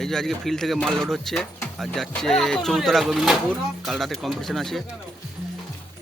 এই যে আজকে ফিল্ড থেকে মাল লোড হচ্ছে আর যাচ্ছে চৌতলা গোবিন্দপুর। কাল রাতে কম্পিটিশন আছে।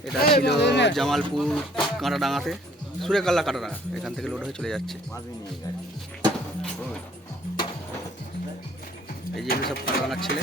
এটা ছিল জামালপুর কাঁটাডাঙ্গাতে। সুরেকাল্লা কাঁটাডাঙ্গা এখান থেকে লোড হয়ে চলে যাচ্ছে। এই যে এগুলো সব কাঁটাডাঙ্গার ছেলে।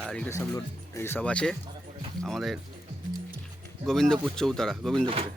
আর এগুলো সব লোড এই সব আছে। আমাদের গোবিন্দপুর চৌতারা গোবিন্দপুরে।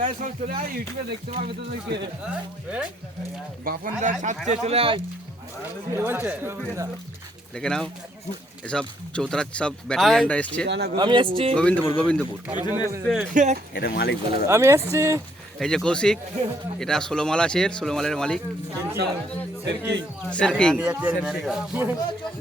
চলে সব চলে আয় ইউটিউবে দেখতে পাবে তোদেরকে বাপন দা সাথে চলে আয়। দেখে নাও এসব চৌতারার সব ব্যাটালিয়ানরা এসছে। আমি এসছি। গোবিন্দপুর গোবিন্দপুর। পিছনে এসছে। আমি এসছি। এই যে কৌশিক এটা ষোলো মাল আছে এর, ষোলো মালের মালিক সের কিং।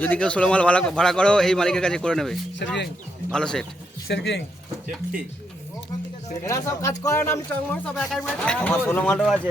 যদি কেউ ষোলো মাল ভাড়া ভাড়া করো এই মালিকের কাছে করে নেবে। ভালো সেট সেরকিং এরা সব কাজ করে না আমি চংমর সব একাই মারি আমার ষোলো মালটাও আছে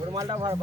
ওর মালটা ভাড়া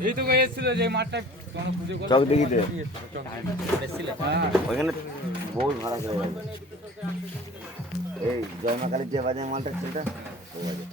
এই তো এসেছিল যে মাঠটা চক হ্যাঁ ওইখানে বহুত ভাড়া করে এই জয়মা কালীর যে বাজে মালটা সেটা ওই বাজে।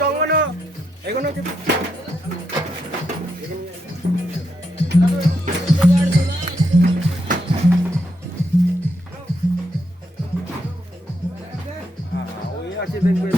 চংমনো এগুলো আছে দেখবে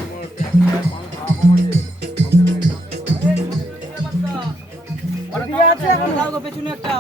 পেছনে একটা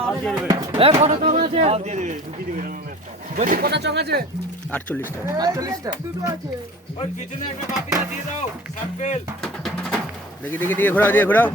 কত চং আছে বলছি কটা চং আছে আটচল্লিশটা। আটচল্লিশটা। দাও দেখি দেখি দিয়ে ঘোরাও দিয়ে ঘোরাও।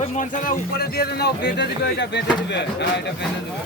ওই মনসালা উপরে দিয়ে দে না ও বেঁধে দিবে এটা বেঁধে দিবে। হ্যাঁ এটা বেঁধে দিবে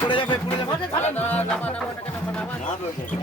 পড়ে যাবে পড়ে যাবে।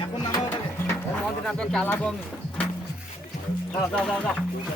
এখন নামাও খেলাবো আমি। 走走走走。